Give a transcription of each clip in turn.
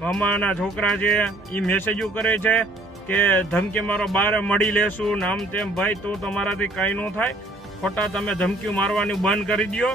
મામાના છોકરા છે એ મેસેજો કરે છે કે ધમકી મારો બારે મળી લેશું ને આમ તેમ. ભાઈ, તો તમારાથી કાંઈ ન થાય. ખોટા તમે ધમકીઓ મારવાનું બંધ કરી દો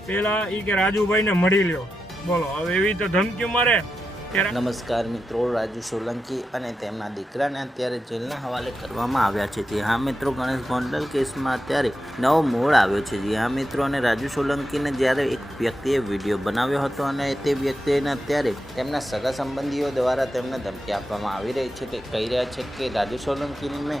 પહેલાં એ કે રાજુભાઈને મળી લ્યો. બોલો, હવે એવી તો ધમકીઓ મારે. નમસ્કાર મિત્રો, રાજુ સોલંકી અને તેમના દીકરાને અત્યારે જેલના હવાલે કરવામાં આવ્યા છે. જી હા મિત્રો, ગણેશ ગોંડલ કેસમાં અત્યારે નવો મોડ આવ્યો છે. જી હા મિત્રો, અને રાજુ સોલંકીને જ્યારે એક વ્યક્તિએ વીડિયો બનાવ્યો હતો અને તે વ્યક્તિને અત્યારે તેમના સગા સંબંધીઓ દ્વારા તેમને ધમકી આપવામાં આવી રહી છે. તે કહી રહ્યા છે કે રાજુ સોલંકીને મેં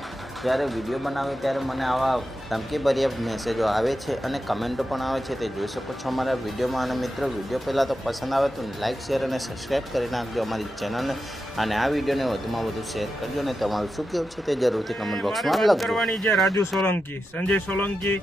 જ્યારે વીડિયો બનાવે ત્યારે મને આવા ધમકીભર્યા મેસેજો આવે છે અને કમેન્ટો પણ આવે છે. તે જોઈ શકો છો અમારા વિડીયોમાં. અને મિત્રો વીડિયો પહેલાં તો પસંદ આવે તો લાઇક શેર અને સબસ્ક્રાઈબ કરી નાખજો અમારી ચેનલને અને આ વિડીયોને વધુમાં વધુ શેર કરજો અને તમારું શું કેવું છે તે જરૂરથી કમેન્ટ બોક્સમાં લખજો. કરવાની છે રાજુ સોલંકી સંજય સોલંકી.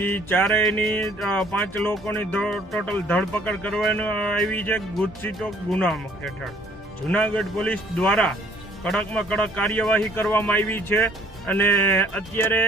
એ ચારેયની પાંચ લોકોની ટોટલ ધરપકડ કરવાની આવી છે ગુજસીતો ગુના હેઠળ. જુનાગઢ પોલીસ દ્વારા કડકમાં કડક કાર્યવાહી કરવામાં આવી છે અને અત્યારે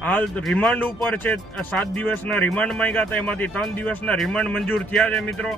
હાલ રિમાન્ડ ઉપર છે. સાત દિવસના રિમાન્ડ માંગ્યા હતા. એમાંથી ત્રણ દિવસના રિમાન્ડ મંજૂર થયા છે મિત્રો.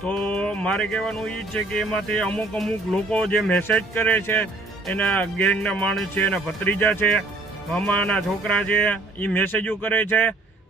તો મારે કહેવાનું એ છે કે એમાંથી અમુક અમુક લોકો જે મેસેજ કરે છે, એના ગેંગના માણસ છે, એના ભત્રીજા છે, મામાના છોકરા છે એ મેસેજો કરે છે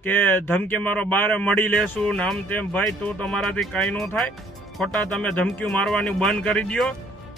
કે ધમકી મારો બહાર મળી લેશું. નામ તેમ ભાઈ, તો તમારાથી કાંઈ ન થાય. ખોટા તમે ધમકીઓ મારવાનું બંધ કરી દ્યો.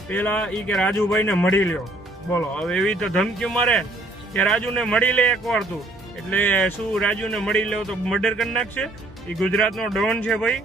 પેલા એ કે રાજુભાઈને મળી લ્યો. બોલો, હવે એવી તો ધમકી મારે કે રાજુને મળી લે એકવાર તું. એટલે શું રાજુને મળી લેવો તો મર્ડર કરી નાખશે? એ ગુજરાતનો ડોન છે ભાઈ.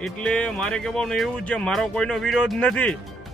એટલે મારે કહેવાનું એવું છે, મારો કોઈનો વિરોધ નથી.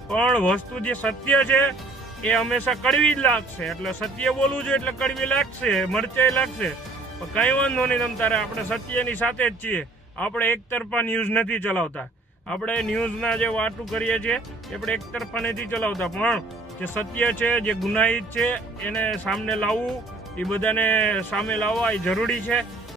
પણ વસ્તુ જે સત્ય છે, એ હંમેશા કડવી જ લાગશે. એટલે સત્ય બોલવું જોઈએ એટલે કડવી લાગશે, મરચાઈ લાગશે. પણ કઈ વાંધો નહીં, તમ તારે આપણે સત્યની સાથે જ છીએ. આપણે એક તરફા ન્યૂઝ નથી ચલાવતા. આપણે ન્યૂઝના જે વાતું કરીએ છીએ, એ આપણે એક તરફા નથી ચલાવતા. પણ જે સત્ય છે, જે ગુનાહિત છે, એને સામને લાવવું, એ બધાને સામે લાવવા એ જરૂરી છે.